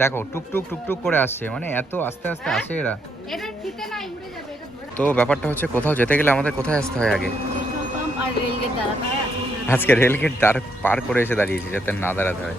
দেখো টুকটুক টুকটুক করে আসছে। মানে এত আস্তে আস্তে আসে এরা। তো ব্যাপারটা হচ্ছে কোথাও যেতে গেলে আমাদের কোথায় আসতে হয় আগে? হয় আজকে। রেলগেট দাঁড় পার করে এসে দাঁড়িয়েছে যাতে না দাঁড়াতে হয়।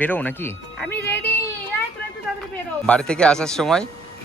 বেরো নাকি? আমি রেডি বাড়ি থেকে আসার সময়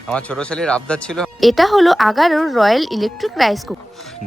আমার ছোট ছেলের আবদার ছিল। এটা হলো আগারোর রয়্যাল ইলেকট্রিক রাইস কুক।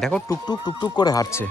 দেখো টুকটুক টুকটুক করে হাঁটছে।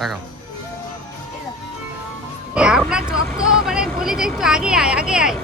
দেখাও। আমরা যত মানে বলি যে একটু আগে আয় আগে আয়।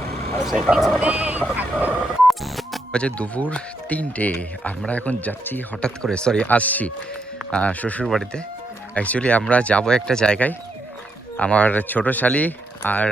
বাজে দুপুর তিনটে। আমরা এখন যাচ্ছি হঠাৎ করে সরি আসছি শ্বশুর বাড়িতে অ্যাকচুয়ালি আমরা যাব একটা জায়গায়। আমার ছোট শালি আর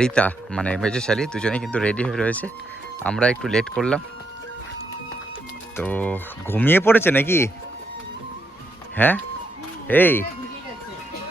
রীতা মানে মেজো শালি, দুজনেই কিন্তু রেডি হয়ে রয়েছে। আমরা একটু লেট করলাম। তো ঘুমিয়ে পড়েছে নাকি? হ্যাঁ? এই,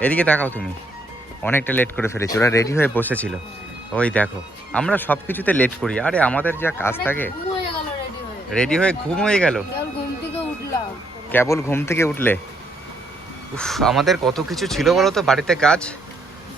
এদিকে তাকাও তুমি। অনেকটা লেট করে ফেলেছি, ওরা রেডি হয়ে বসেছিল। ওই দেখো। আমরা সব কিছুতে লেট করি। আরে আমাদের যা কাজ থাকে। হয়ে গেল রেডি হয়ে। ঘুম হয়ে গেল। কেবল ঘুম থেকে থেকে উঠলে? উফ আমাদের কত কিছু ছিল বলো তো? বাড়িতে কাজ।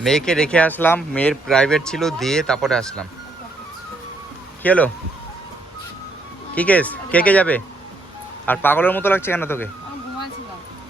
মেয়েকে রেখে আসলাম। মেয়ের প্রাইভেট ছিল দিয়ে তারপরে আসলাম। কি হলো? কি কেস কে কে যাবে? আর পাগলের মতো লাগছে কেন তোকে?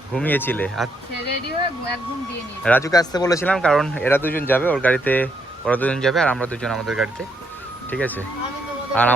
ঘুমিয়েছিলে। আর রাজুকে আসতে বলেছিলাম কারণ এরা দুজন যাবে ওর গাড়িতে। ওরা দুজন যাবে আর আমরা দুজন আমাদের গাড়িতে। ঠিক আছে? আর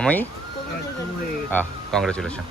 আমি আহ কংগ্রেচুলেশন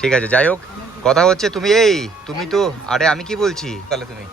ঠিক আছে, যাই হোক, কথা হচ্ছে তুমি এই, তুমি তো, আরে আমি কি বলছি? তাহলে তুমি।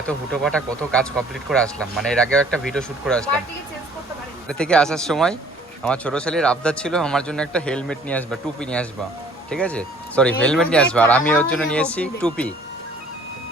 এত হুটোপাটা কত কাজ কমপ্লিট করে আসলাম। মানে এর আগেও একটা ভিডিও শুট করে আসলাম। থেকে আসার সময় আমার ছোট ছেলের আবদার ছিল, আমার জন্য একটা হেলমেট নিয়ে আসবা, টুপি নিয়ে আসবা। ঠিক আছে? সরি হেলমেট নিয়ে আসবা। আর আমি ওর জন্য নিয়ে এসেছি টুপি।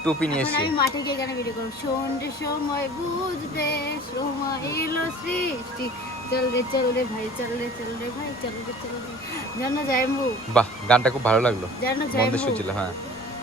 টুপি নিয়ে এসেছি। আমি মাঠে গিয়ে গানে ভিডিও করব। সন্ধ্যে সময় বুঝবে সময় এলো সৃষ্টি। চল রে চল রে ভাই চল রে চল রে ভাই চল রে চল রে জানো যাইমু বাহ গানটা খুব ভালো লাগল। জানো মন্দে যাইমু শুনছিল হ্যাঁ।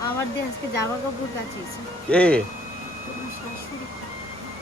আমার দিয়ে আজকে জামা কাপড় কাচিয়েছে। এ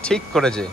ঠিক করেছে।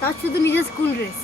তার শুধু নিজের স্কুল ড্রেস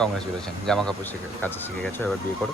কংগ্রেচুলেশন জামা কাপড় শিখে কাছে শিখে গেছো এবার বিয়ে করো।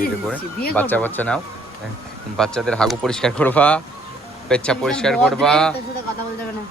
বিয়ে করে বাচ্চা বাচ্চা নাও। বাচ্চাদের হাগু পরিষ্কার করবা। পেচ্ছা পরিষ্কার করবা। কথা বলতে না।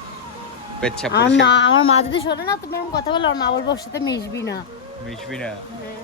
পেচ্ছা পরিষ্কার না আমার মা যদি শোনে না তুমি এরকম কথা বলো আমার মা বলব ওর সাথে মিশবি না। মিশবি না। হ্যাঁ।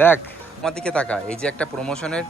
দেখ আমার দিকে তাকা এই যে একটা প্রমোশনের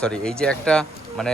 সরি এই যে একটা মানে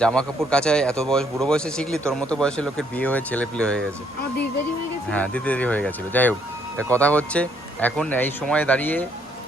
জামা কাপড় কাচায় এত বয়স বুড়ো বয়সে শিখলি তোর মতো বয়সের লোকের বিয়ে হয়ে ছেলে পিলে হয়ে গেছে। হয়ে গেছে? দিতে দেরি হয়ে গেছিল যাই হোক তা কথা হচ্ছে এখন এই সময়ে দাঁড়িয়ে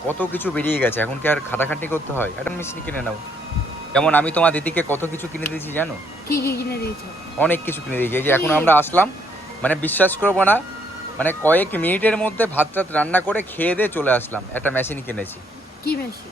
কত কিছু বেরিয়ে গেছে। এখন কি আর খাটাখাটি করতে হয়? একটা মিষ্টি কিনে নাও। যেমন আমি তোমার দিদিকে কত কিছু কিনে দিয়েছি জানো? কি কি কিনে দিয়েছ? অনেক কিছু কিনে দিয়েছি। এই যে এখন আমরা আসলাম মানে বিশ্বাস করব না মানে কয়েক মিনিটের মধ্যে ভাত রান্না করে খেয়ে দিয়ে চলে আসলাম। একটা মেশিন কিনেছি। কি মেশিন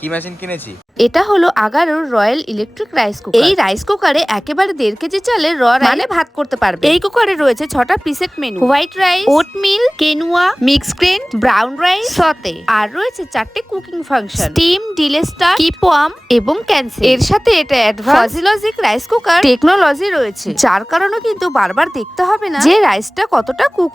কি মেশিন কিনেছি? এটা হলো আগারোর রয়্যাল ইলেকট্রিক রাইস কুকার। এই রাইস কুকারে একেবারে দেড় কেজি চালের র মানে ভাত করতে পারবে। এই কুকারে রয়েছে ছটা preset menu. White rice oatmeal quinoa mix grain brown rice saute. আর রয়েছে চারটে cooking function. Steam delay start keep warm এবং ক্যান্সেল। এর সাথে এটা advance logic rice cooker technology রয়েছে। যার কারণে কিন্তু বারবার দেখতে হবে না যে রাইসটা কতটা কুক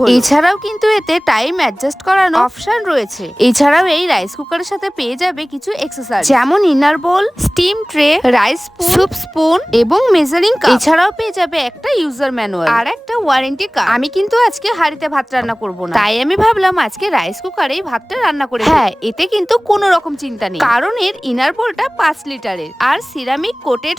হলো। এছাড়াও কিন্তু এতে টাইম অ্যাডজাস্ট করানো অপশন রয়েছে। এছাড়াও এই রাইস কুকারের সাথে পেয়ে যাবে কিছু এক্সারসাইজ যেমন inner bowl steam tray rice soup spoon এবং মেজারিং কাপ এছাড়াও পেয়ে যাবে একটা ইউজার ম্যানুয়াল আর একটা ওয়ারেন্টি কার্ড আমি কিন্তু আজকে হাঁড়িতে ভাত রান্না করব না। তাই আমি ভাবলাম আজকে রাইস কুকারেই ভাতটা রান্না করে হ্যাঁ এতে কিন্তু কোনো রকম চিন্তা নেই। কারণ এর ইনার বোলটা পাঁচ লিটারের। আর সিরামিক কোটেড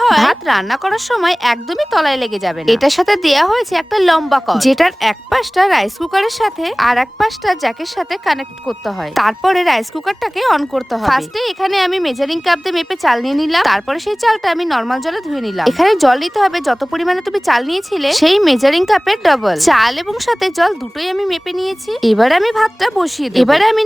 হয় ভাত রান্না করার সময় একদমই তলায় লেগে যাবে না। এটার সাথে দেয়া হয়েছে একটা লম্বা কল। যেটার এক পাশটা রাইস কুকারের সাথে আর এক পাশটা জ্যাকের সাথে কানেক্ট করতে হয়। তারপরে রাইস কুকারটাকে অন করতে হয় ফার্স্টে এখানে আমি মেজারিং কাপ দিয়ে মেপে চাল নিয়ে নিলাম। তারপরে সেই চালটা আমি নর্মাল জলে ধুয়ে নিলাম। এখানে জল নিতে হবে, যত পরিমাণে তুমি চাল নিয়েছিলে, সেই মেজারিং কাপের ডবল চাল এবং সাথে জল দুটোই আমি মেপে নিয়েছি। এবারে আমি ভাতটা বসিয়ে দেব। এবারে আমি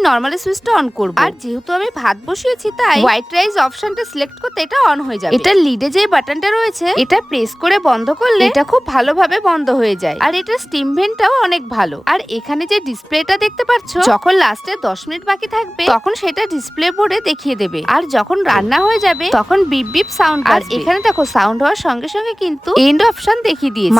নর্মালি সুইচটা অন করব। আর যেহেতু আমি ভাত বসিয়েছি, তাই হোয়াইট রাইস অপশনটা সিলেক্ট করতে এটা অন হয়ে যাবে। এটা লিডে যে বাটনটা রয়েছে, এটা প্রেস করে বন্ধ করলে এটা খুব ভালোভাবে বন্ধ হয়ে যায়। আর এটা স্টিম ভেন্টটাও অনেক ভালো। আর এখানে যে ডিসপ্লেটা দেখতে পাচ্ছ, যখন লাস্টে দশ মিনিট বাকি থাকবে, তখন সেটা ডিসপ্লে বোর্ডে দেখিয়ে দেবে। আর যখন রান্না রান্না হয়ে যাবে তখন বিপ বিপ সাউন্ড আর এখানে দেখো সাউন্ড হওয়ার সঙ্গে সঙ্গে কিন্তু এন্ড অপশন দেখিয়ে দিয়েছে।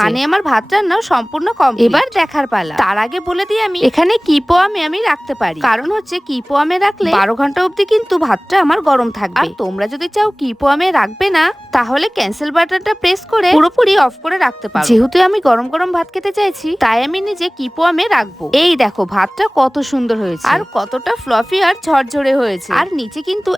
মানে আমার ভাত রান্না সম্পূর্ণ কম এবার দেখার পালা। তার আগে বলে দিই আমি এখানে কি পোয়ামে আমি রাখতে পারি? কারণ হচ্ছে কি পোয়ামে রাখলে বারো ঘণ্টা অবধি কিন্তু ভাতটা আমার গরম থাকবে। আর তোমরা যদি চাও কি পোয়ামে রাখবে না তাহলে ক্যান্সেল বাটনটা প্রেস করে পুরোপুরি অফ করে রাখতে পারো। যেহেতু আমি গরম গরম ভাত খেতে চাইছি তাই আমি নিজে কি পোয়ামে রাখব? এই দেখো ভাতটা কত সুন্দর হয়েছে। আর কতটা ফ্লফি আর ঝরঝরে হয়েছে। আর নিচে কিন্তু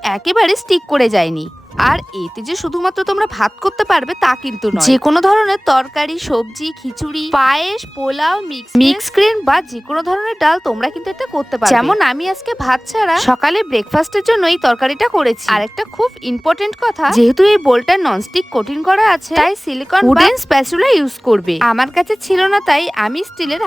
একেবারে স্টিক করে যায়নি। আর এতে যে শুধুমাত্র তোমরা ভাত করতে পারবে তা কিন্তু নয়। যে কোনো ধরনের তরকারি সবজি খিচুড়ি পায়েস পোলাও মিক্স মিক্স গ্রেন বা যে কোনো ধরনের ডাল তোমরা কিন্তু এটা করতে পারবে। যেমন আমি আজকে ভাত ছাড়া সকালে ব্রেকফাস্টের জন্য এই তরকারিটা করেছি। আর একটা খুব ইম্পর্টেন্ট কথা যেহেতু এই বোলটা ননস্টিক কোটিং করা আছে তাই সিলিকন উডেন স্প্যাচুলা ইউজ করবে। আমার কাছে ছিল না তাই আমি স্টিলের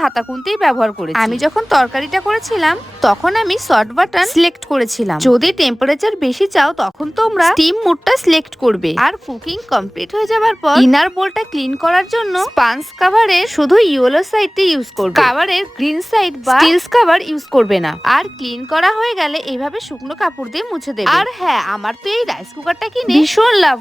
হাতাকুন্তেই ব্যবহার করেছি। আমি যখন তরকারিটা করেছিলাম তখন আমি শর্ট বাটন সিলেক্ট করেছিলাম। যদি টেম্পারেচার বেশি চাও তখন তোমরা স্টিম মুডটা সিলেক্ট করবে। আর কুকিং কমপ্লিট হয়ে যাবার পর ইনার বোলটা ক্লিন করার জন্য স্পাঞ্জ কাভারের শুধু ইয়েলো সাইডটা ইউজ করবে। কাভারের গ্রিন সাইড বা স্টিলস কাভার ইউজ করবে না। আর ক্লিন করা হয়ে গেলে এইভাবে শুকনো কাপড় দিয়ে মুছে দেবে। আর হ্যাঁ আমার তো এই রাইস কুকারটা কিনে ভীষণ লাভ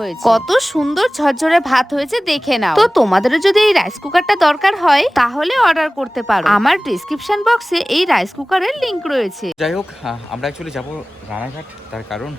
হয়েছে। কত সুন্দর ঝরঝরে ভাত হয়েছে, দেখে নাও। তো তোমাদেরও যদি এই রাইস কুকারটা দরকার হয়, তাহলে অর্ডার করতে পারো। আমার ডিসক্রিপশন বক্সে এই রাইস কুকারের লিংক রয়েছে। যাই হোক আমরা অ্যাকচুয়ালি যাব রানাঘাট, তার কারণ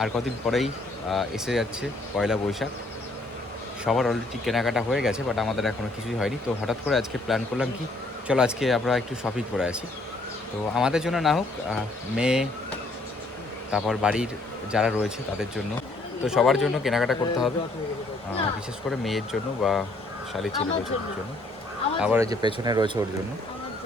আর কদিন পরেই এসে যাচ্ছে পয়লা বৈশাখ। সবার অলরেডি কেনাকাটা হয়ে গেছে বাট আমাদের এখনও কিছুই হয়নি। তো হঠাৎ করে আজকে প্ল্যান করলাম কি চলো আজকে আমরা একটু শপিং করে আসি। তো আমাদের জন্য না হোক মেয়ে তারপর বাড়ির যারা রয়েছে তাদের জন্য। তো সবার জন্য কেনাকাটা করতে হবে। বিশেষ করে মেয়ের জন্য বা শালির ছেলে জন্য। আবার এই যে পেছনে রয়েছে ওর জন্য।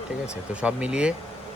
ঠিক আছে? তো সব মিলিয়ে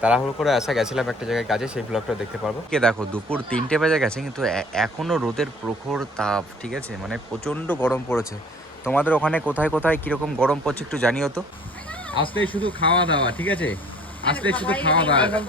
তাড়াহুড়ো করে আসা গেছিলাম একটা জায়গায় কাজে সেই ব্লগটা দেখতে পারব। কে দেখো দুপুর তিনটে বাজে গেছে কিন্তু এ- এখনও রোদের প্রখর তাপ ঠিক আছে? মানে প্রচণ্ড গরম পড়েছে। তোমাদের ওখানে কোথায় কোথায় কীরকম গরম পড়ছে একটু জানিও তো। আসলে শুধু খাওয়া দাওয়া ঠিক আছে? আসলে শুধু খাওয়া দাওয়া।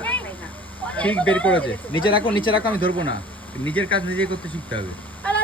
ঠিক বের করেছে। নিচে রাখো নিচে রাখো আমি ধরবো না। নিজের কাজ নিজে করতে শিখতে হবে। আর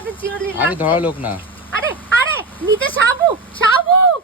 আমি ধরা লোক না। আরে আরে নিচে সাবু সাবু!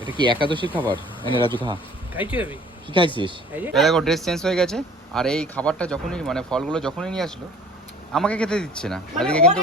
এটা কি একাদশী খাবার? এনে রাজু খা। খাইছি আমি। কি খাইছিস? দেখো ড্রেস চেঞ্জ হয়ে গেছে। আর এই খাবারটা যখনই মানে ফলগুলো যখনই নিয়ে আসলো আমাকে খেতে দিচ্ছে না। এদিকে কিন্তু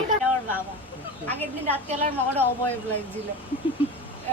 আগের দিন রাত্রিবেলার মামাটা অবয়ব লাগছিল।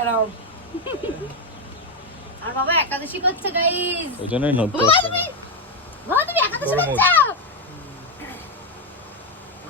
এরকম আর বাবা একাদশী করছে গাইস ওই জন্যই নড়তে বাবা হচ্ছে না। তুমি বাবা তুমি একাদশী করছ?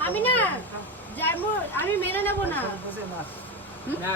আমি না আমি মেনে নেব না। না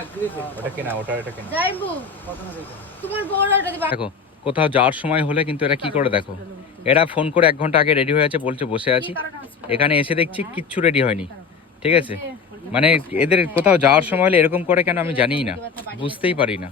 ওটা কেনা ওটা এটা কেনা জাইমু তোমার বড় ওটা দিবা। দেখো কোথাও যাওয়ার সময় হলে কিন্তু এরা কি করে দেখো? এরা ফোন করে এক ঘণ্টা আগে রেডি হয়ে আছে বলছে বসে আছি। এখানে এসে দেখছি কিচ্ছু রেডি হয়নি। ঠিক আছে? মানে এদের কোথাও যাওয়ার সময় হলে এরকম করে কেন আমি জানিই না। বুঝতেই পারি না।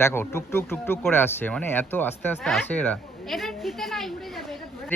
দেখো টুকটুক টুকটুক করে আসছে। মানে এত আস্তে আস্তে আসে এরা।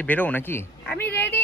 বেরো নাকি? আমি রেডি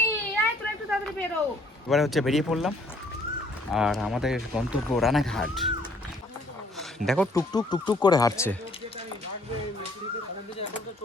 এবারে হচ্ছে বেরিয়ে পড়লাম। আর আমাদের গন্তব্য রানাঘাট। দেখো টুকটুক টুকটুক করে হাঁটছে। তো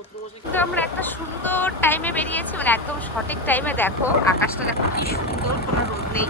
আমরা একটা সুন্দর টাইমে বেরিয়েছি মানে একদম সঠিক টাইমে দেখো আকাশটা দেখো কি সুন্দর কোনো রোদ নেই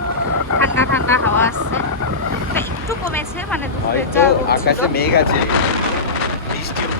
ঠান্ডা ঠান্ডা হাওয়া আসছে। একটু কমেছে মানে। আকাশে মেঘ আছে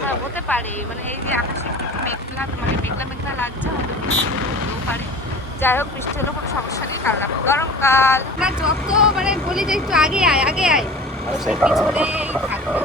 হ্যাঁ, হতে পারে মানে এই যে আকাশে মেঘলা মানে মেঘলা মেঘলা লাগছে হয়তো বৃষ্টি হতেও পারে। যাই হোক বৃষ্টি হলেও কোনো সমস্যা নেই কারণ এখন গরমকাল। না যত মানে বলি যে একটু আগে আয় আগে আয়। তো সে পিছনেই থাকবে।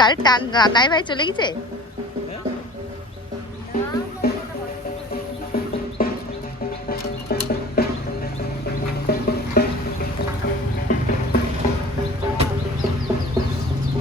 গাড়ির টান দাদাই ভাই চলে গেছে?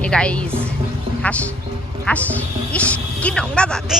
এ গাইস হাস হাস ইস কি নোংরা দাঁতে।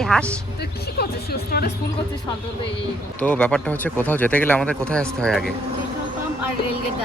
এ হাস। তুই কি করছিস? সুস্মারে স্কুল করছিস সন্তর তো ব্যাপারটা হচ্ছে কোথাও যেতে গেলে আমাদের কোথায় আসতে হয় আগে? পেট্রোল পাম্প আর রেলগেট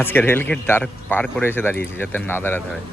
আজকে রেলগেট দাঁড় পার করে এসে দাঁড়িয়েছি যাতে না দাঁড়াতে হয়।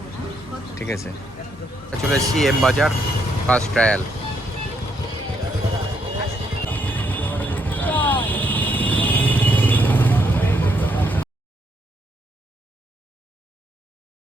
ঠিক আছে। চলে এসছি এম বাজার ফার্স্ট ট্রায়াল